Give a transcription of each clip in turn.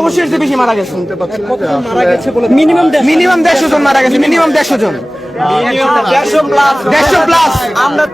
অবশ্যই এর বেশি মারা গেছে। মারা গেছে বলে মিনিমাম মিনিমাম দেড়শো জন মারা গেছে মিনিমাম দেড়শো জন।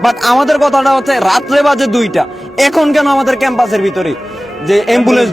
বাট আমাদের কথাটা হচ্ছে রাত্রে বাজে দুইটা। এখন কেন আমাদের ক্যাম্পাসের ভিতরে? যে অ্যাম্বুলেন্স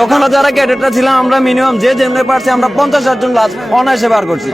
যখন যারা ক্যাডেটরা ছিলাম আমরা মিনিমাম যে যেমনি পারছি আমরা পঞ্চাশ ষাট জন লাশ অনায়াসে বার করছি।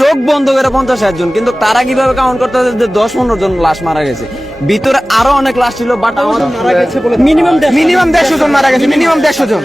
চোখ বন্ধ করে পঞ্চাশ ষাট জন। কিন্তু তারা কীভাবে কাউন্ট করতে যে দশ পনেরো জন লাশ মারা গেছে? ভিতরে আরও অনেক লাশ ছিল বাট আমাদের মারা গেছে মিনিমাম মিনিমাম দেড়শো জন মারা গেছে মিনিমাম দেড়শো জন।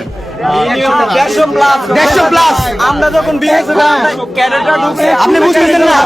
দেড়শো প্লাস আমরা যখন আপনি বুঝতেছেন না?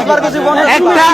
একটা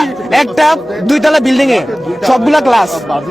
একটা দুইতলা বিল্ডিং এ সবগুলা ক্লাস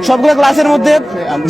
সবগুলা ক্লাসের মধ্যে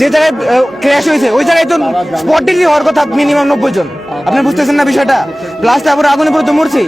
যে জায়গায় ক্র্যাশ হয়েছে ওই জায়গায় তো হওয়ার কথা মিনিমাম নব্বই জন। আপনি বুঝতেছেন না বিষয়টা? ক্লাস তারপরে আগুনে পরে তো মরছি।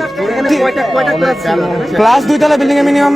ক্লাস দুইতলা বিল্ডিং এ মিনিমাম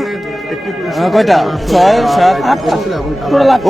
কয়টা? ছয় সাত আটটা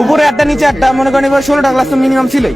উপরে আটটা নিচে আটটা মনে করেন এবার ষোলোটা ক্লাস তো মিনিমাম ছিলই।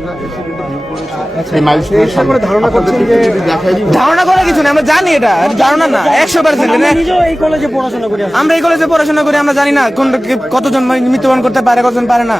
ধারণা করা কিছু না আমরা জানি এটা ধারণা না একশো পার্সেন্ট নিজেও এই কলেজে পড়াশোনা করে আসছি। আমরা এই কলেজে পড়াশোনা করি আমরা জানি না কোন কতজন মৃত্যুবরণ করতে পারে কতজন পারে না।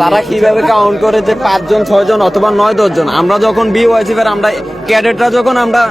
তারা কীভাবে কাউন্ট করে যে পাঁচজন ছয়জন অথবা নয় দশ জন আমরা যখন বি ফের আমরা ক্যাডেটরা যখন আমরা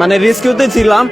মানে রিস্কিউতে ছিলাম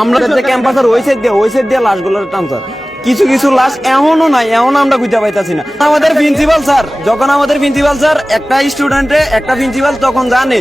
আমরা যে ক্যাম্পাসের ওই সাইড দিয়ে ওই সাইড দিয়ে লাশগুলোর ট্রান্সফার কিছু কিছু লাশ এমনও নাই এমন আমরা খুঁজে পাইতাছি না। আমাদের প্রিন্সিপাল স্যার যখন আমাদের প্রিন্সিপাল স্যার একটা স্টুডেন্টে একটা প্রিন্সিপাল তখন জানে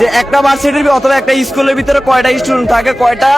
যে একটা ভার্সিটির অথবা একটা স্কুলের ভিতরে কয়টা স্টুডেন্ট থাকে, কয়টা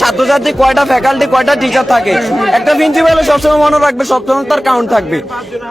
ছাত্রছাত্রী, কয়টা ফ্যাকাল্টি কয়টা টিচার থাকে। একটা প্রিন্সিপাল সবসময় মনে রাখবে, সবসময় তার কাউন্ট থাকবে।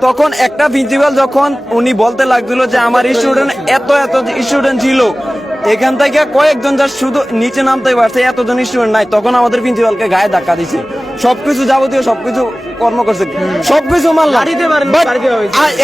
তখন একটা প্রিন্সিপাল যখন উনি বলতে লাগছিল যে আমার স্টুডেন্ট এত এত স্টুডেন্ট ছিল, এখান থেকে কয়েকজন যার শুধু নিচে নামতে পারছে, এতজন স্টুডেন্ট নাই, তখন আমাদের প্রিন্সিপালকে গায়ে ধাক্কা দিছে। সবকিছু যাবতীয় সবকিছু কর্ম করছে। সবকিছু মানলাম।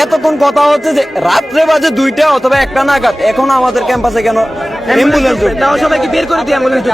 এতক্ষণ কথা হচ্ছে যে রাত্রে বাজে দুইটা অথবা একটা নাগাদ। এখন আমাদের ক্যাম্পাসে কেন অ্যাম্বুলেন্স তাও সবাইকে বের করে দিয়ে অ্যাম্বুলেন্স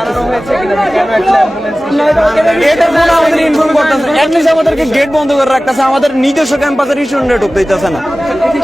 এটা কোনো আমাদের ইনফর্ম করতেছে। অ্যাটলিস্ট আমাদেরকে গেট বন্ধ করে রাখতেছে। আমাদের নিজস্ব ক্যাম্পাসের স্টুডেন্ট ঢুকতে দিতেছে না।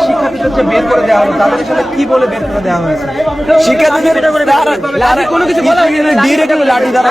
শিক্ষার্থীদেরকে বের করে দেওয়া হলো তাদের আসলে কি বলে বের করে দেওয়া হয়েছে? শিক্ষার্থীদের কোনো কিছু ডিরেক্টলি লাঠি দ্বারা